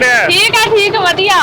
ਠੀਕ ਆ ਠੀਕ ਵਧੀਆ।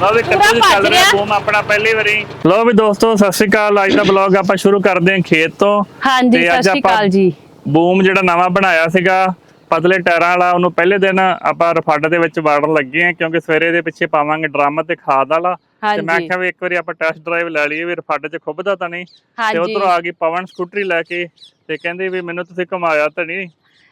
ਲਓ ਵੀ ਪੂਰਾ ਕੱਟੂ ਚੱਲ ਰਿਹਾ ਰਿਹਾ। ਬੂਮ ਆਪਣਾ ਪਹਿਲੀ ਵਾਰੀ। ਲਓ ਵੀ ਦੋਸਤੋ ਸਤਿ ਸ਼੍ਰੀ ਅਕਾਲ। ਅੱਜ ਦਾ ਬਲੌਗ ਆਪਾਂ ਸ਼ੁਰੂ ਕਰਦੇ ਹਾਂ ਖੇਤ ਤੋਂ। ਹਾਂਜੀ ਤੇ ਸਤਿ ਅੱਜ ਸ਼੍ਰੀ ਆਪਾਂ ਅਕਾਲ ਜੀ। ਬੂਮ ਜਿਹੜਾ ਨਵਾਂ ਬਣਾਇਆ ਸੀਗਾ ਪਤਲੇ ਟਾਇਰਾਂ ਵਾਲਾ ਉਹਨੂੰ ਪਹਿਲੇ ਦਿਨ ਆਪਾਂ ਰਫੱਡ ਦੇ ਵਿੱਚ ਵਾੜਨ ਲੱਗੇ ਆ ਕਿਉਂਕਿ ਸਵੇਰੇ ਦੇ ਪਿੱਛੇ ਪਾਵਾਂਗੇ ਡਰਮ ਤੇ ਖਾਦ ਵਾਲਾ। ਤੇ ਮੈਂ ਹਾਂਜੀ। ਆਖਿਆ ਵੀ ਇੱਕ ਵਾਰੀ ਆਪਾਂ ਟੈਸਟ ਡਰਾਈਵ ਲੈ ਲਈਏ ਵੀ ਰਫੱਡ 'ਚ ਖੁੱਬਦਾ ਤਾਂ ਨਹੀਂ। ਤੇ ਹਾਂਜੀ। ਉਧਰੋਂ ਆ ਗਈ ਪਵਨ ਸਕੂਟਰੀ ਲੈ ਕੇ ਤੇ ਕਹਿੰਦੇ ਵੀ ਮੈਨੂੰ ਤੁਸੀਂ ਘੁਮਾਇਆ ਤਾਂ ਨਹੀਂ।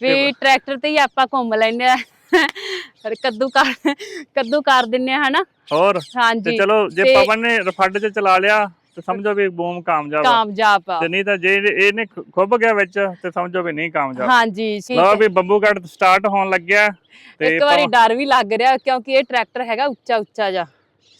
ਵੀ ਟਰੈਕਟਰ ਤੇ ਹੀ ਆਪਾਂ ਘੁੰਮ ਲੈਂਦੇ ਆ ਪਰ ਕੱਦੂ ਕਰ ਕੱਦੂ ਕਰ ਦਿੰਨੇ ਆ ਹਨਾ? ਹੋਰ? ਤੇ ਹਾਂਜੀ। ਚਲੋ ਜੇ ਤੇ- ਪਵਨ ਨੇ ਰਫੱਡ 'ਚ ਚਲਾ ਲਿਆ ਤੇ ਸਮਝੋ ਵੀ ਬੂਮ ਕਾਮਯਾਬ ਆ। ਕਾਮਯਾਬ ਆ। ਤੇ ਨਹੀਂ ਤਾਂ ਜੇ ਇਹਨੇ ਖੁ- ਖੁੱਭ ਗਿਆ ਵਿੱਚ ਤੇ ਸਮਝੋ ਵੀ ਨਹੀਂ ਕਾਮਯਾਬ। ਹਾਂਜੀ ਠੀਕ ਲਓ ਹੈ। ਵੀ ਬੰਬੂਗੜ ਸਟਾਰਟ ਹੋਣ ਲੱਗਿਆ ਤੇ ਇੱਕ ਵਾਰੀ ਪਵਨ- ਡਰ ਵੀ ਲੱਗ ਰਿਹਾ ਕਿਉਂਕਿ ਇਹ ਟਰੈਕਟਰ ਹੈਗਾ ਉੱਚਾ ਉੱਚਾ ਜਾ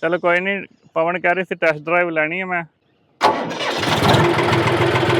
ਚਲੋ ਕੋਈ ਨਹੀਂ ਪਵਨ ਕਹਿ ਰਹੀ ਸੀ ਟੈਸਟ ਡਰਾਈਵ ਲੈਣੀ ਹੈ ਮੈਂ।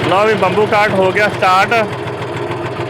ਲਓ ਵੀ ਬੰਬੂ ਕਾਰਟ ਹੋ ਗਿਆ ਸਟਾਰਟ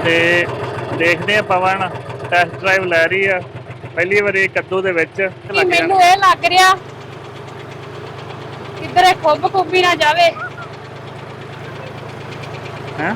ਤੇ ਦੇਖਦੇ ਆ ਪਵਨ ਟੈਸਟ ਡਰਾਈਵ ਲੈ ਰਹੀ ਆ। ਪਹਿਲੀ ਵਾਰੀ ਕੱਦੂ ਦੇ ਵਿੱਚ। ਲੱਗ ਮੈਨੂੰ ਇਹ ਲੱਗ ਰਿਹਾ? ਕਿੱਧਰ ਇਹ ਖੁੱਬ ਖੁੱਬੀ ਨਾ ਜਾਵੇ। ਹੈ?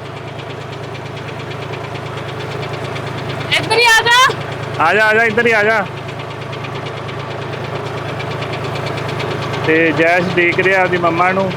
ਇੱਧਰ ਹੀ ਆ ਜਾ। ਆ ਜਾ ਆ ਜਾ ਇੱਧਰ ਹੀ ਆ ਜਾ। ਤੇ ਜੈਸ਼ ਦੇਖ ਰਿਹਾ ਆਪਦੀ ਮੰਮਾ ਨੂੰ।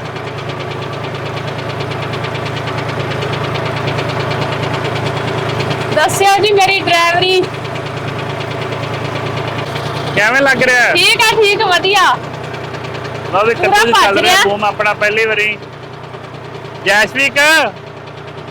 ਦੱਸਿਓ ਜੀ ਮੇਰੀ ਡਰਾਈਵਰੀ ਕਿਵੇਂ ਲੱਗ ਰਿਹਾ ਹੈ? ਠੀਕ ਆ ਠੀਕ ਵਧੀਆ ਲਓ ਵੀ ਪੂਰਾ ਚੱਲ ਭੱਜ ਰਿਹਾ। ਬੂਮ ਆਪਣਾ ਪਹਿਲੀ ਵਾਰੀ ਜੈਸ਼ਵੀਕ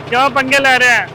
ਕਿਉਂ ਪੰਗੇ ਲੈ ਰਿਹਾ ਹੈ?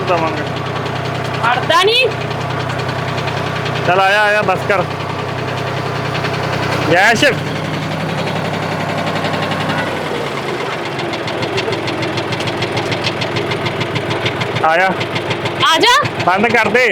ਦਵਾਂਗੇ ਅੜਦਾ ਨਹੀਂ ਚਲ ਆਇਆ ਆਇਆ ਬਸ ਕਰ ਜੈਸ਼ ਆਇਆ। ਆ ਜਾ। ਬੰਦ ਕਰ ਦੇ।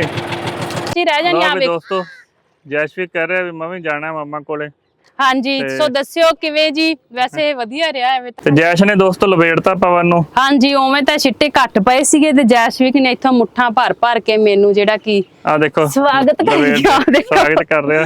ਜੀ ਰਹਿ ਜਾਣੀ ਲਓ ਆ ਵੀ ਦੋਸਤੋ ਜੈਸ਼ਵੀਕ ਕਹਿ ਰਿਹਾ ਵੀ ਮੈਂ ਵੀ ਜਾਣਾ ਮਾਮਾ ਕੋਲੇ। ਹਾਂਜੀ ਤੇ- ਸੋ ਦੱਸਿਓ ਕਿਵੇਂ ਜੀ? ਵੈਸੇ ਵਧੀਆ ਰਿਹਾ ਐਵੇਂ ਤਾਂ। ਤੇ ਜੈਸ਼ ਨੇ ਦੋਸਤੋ ਲਵੇੜਤਾ ਪਵਨ ਨੂੰ। ਹਾਂਜੀ ਉਵੇਂ ਤਾਂ ਛਿੱਟੇ ਘੱਟ ਪਏ ਸੀਗੇ ਤੇ ਜੈਸਵੀਕ ਨੇ ਇੱਥੋਂ ਮੁੱਠਾਂ ਭਰ ਭਰ ਕੇ ਮੈਨੂੰ ਜਿਹੜਾ ਕੀ ਆ ਦੇਖੋ ਸਵਾਗਤ ਕਰ ਲਵੇੜ- ਦੇਖੋ। ਸਵਾਗਤ ਕਰ ਰਿਹਾ।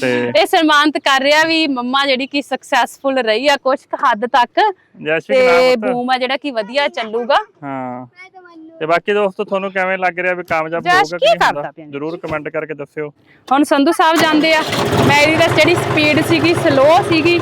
ਤੇ ਇਹ ਸਨਮਾਨਿਤ ਕਰ ਰਿਹਾ ਵੀ ਮੰਮਾ ਜਿਹੜੀ ਕਿ ਸਕਸੈਸਫੁਲ ਰਹੀ ਆ ਕੁਝ ਹੱਦ ਤੱਕ। ਤੇ। ਬੂਮ ਆ ਜਿਹੜਾ ਕਿ ਵਧੀਆ ਚੱਲੂਗਾ। ਹਾਂ। ਤੇ ਬਾਕੀ ਦੋਸਤੋ ਤੁਹਾਨੂੰ ਕਿਵੇਂ ਲੱਗ ਰਿਹਾ ਵੀ ਕਾਮਯਾਬ ਹੋਊਗਾ ਕੀ ਨਹੀਂ? ਜਰੂਰ ਕਮੈਂਟ ਕਰਕੇ ਦੱਸਿਓ। ਹੁਣ ਸੰਧੂ ਸਾਹਿਬ ਜਾਂਦੇ ਆ। ਮੇਰੀ ਤਾਂ ਜਿਹੜੀ ਸਪੀਡ ਸੀਗੀ ਸਲੋ ਸੀਗੀ।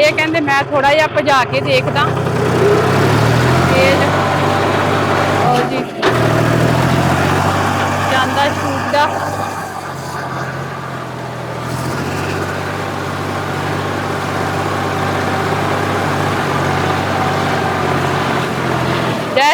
ਇਹ ਕਹਿੰਦੇ ਮੈਂ ਥੋੜਾ ਜਿਹਾ ਭਜਾ ਕੇ ਦੇਖਦਾ। ਤੇਜ਼ ਉਹ ਜੀ। ਜਾਂਦਾ ਸ਼ੂਟ ਦਾ।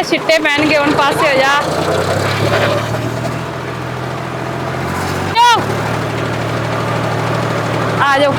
ਛਿੱਟੇ ਪੈਣਗੇ ਹੁਣ ਪਾਸੇ ਹੋ ਜਾ। ਆ ਜਾਓ।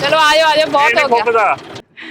ਚਲੋ ਆ ਜਾਓ ਆ ਜਾਓ ਇਹ ਬਹੁਤ ਹੋ ਗਿਆ।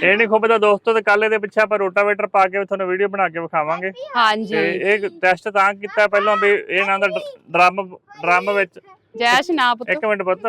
ਇਹ ਨਹੀਂ ਖੁੱਬਦਾ ਦੋਸਤੋ ਤੇ ਕੱਲ ਇਹਦੇ ਪਿੱਛੇ ਆਪਾਂ ਰੋਟਾਵੇਟਰ ਪਾ ਕੇ ਤੁਹਾਨੂੰ ਵੀਡੀਓ ਬਣਾ ਕੇ ਵਿਖਾਵਾਂਗੇ। ਹਾਂਜੀ। ਇਹ ਟੈਸਟ ਤਾਂ ਕੀਤਾ ਪਹਿਲਾਂ ਵੀ ਇਹ ਨਾ ਦਾ ਡਰਮ ਡਰਮ ਵਿੱਚ। ਜੈਸ਼ ਨਾ ਪੁੱਤ। ਇੱਕ ਮਿੰਟ ਪੁੱਤ।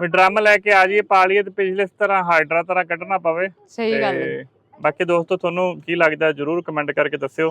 ਵੀ ਡਰਮ ਲੈ ਕੇ ਆ ਜਾਈਏ ਪਾ ਲਈਏ ਤੇ ਪਿਛਲੇ ਤਰ੍ਹਾਂ ਹਾਈਡਰਾ ਤਰ੍ਹਾਂ ਕੱਢਣਾ ਪਵੇ। ਸਹੀ ਗੱਲ ਹੈ। ਬਾਕੀ ਦੋਸਤੋ ਤੁਹਾਨੂੰ ਕੀ ਲੱਗਦਾ ਜਰੂਰ ਕਮੈਂਟ ਕਰਕੇ ਦੱਸਿਓ।